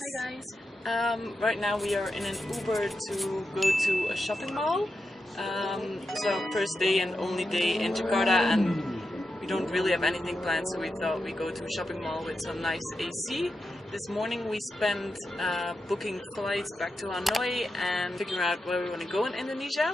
Hi guys. Um, right now we are in an Uber to go to a shopping mall. Um, our first day and only day in Jakarta and we don't really have anything planned so we thought we go to a shopping mall with some nice AC. This morning we spent uh, booking flights back to Hanoi and figuring out where we want to go in Indonesia.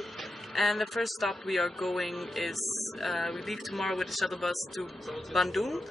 And the first stop we are going is, uh, we leave tomorrow with a shuttle bus to Bandung.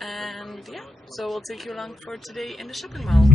And yeah, so we'll take you along for today in the shopping mall.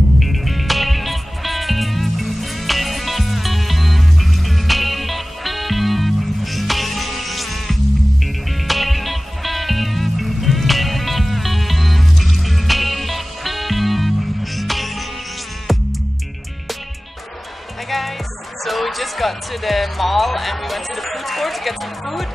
Hi guys! So we just got to the mall and we went to the food court to get some food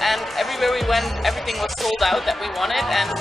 and everywhere we went everything was sold out that we wanted and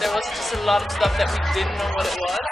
there was just a lot of stuff that we didn't know what it was.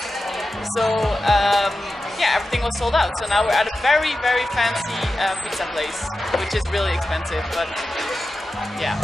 So um, yeah, everything was sold out. So now we're at a very, very fancy uh, pizza place, which is really expensive, but yeah.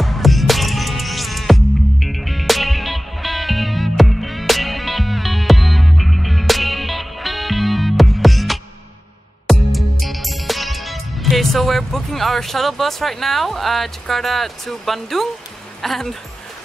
Okay, so we're booking our shuttle bus right now, uh, Jakarta to Bandung, and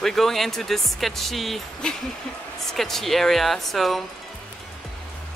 we're going into this sketchy, sketchy area. So,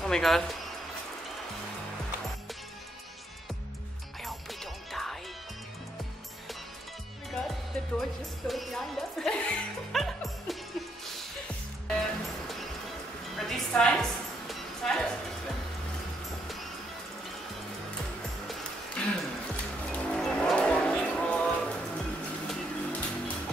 oh my god. I hope we don't die. Oh my god, the door just closed behind us. Are these times? Times?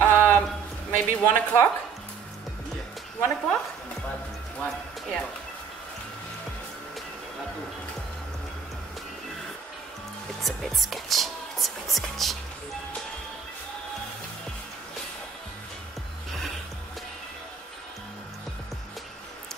Um, maybe one o'clock. One o'clock? One. Yeah. It's a bit sketchy. It's a bit sketchy.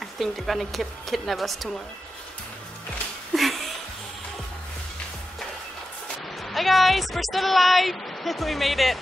I think they're gonna kid kidnap us tomorrow. Guys, we're still alive. we made it.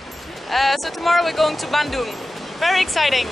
Uh, so tomorrow we're going to Bandung. Very exciting.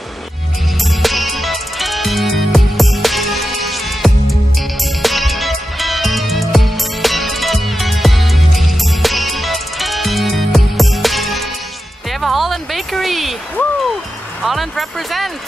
They have a Holland bakery. Woo! Holland represent.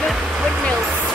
Good, good meals.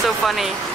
So funny.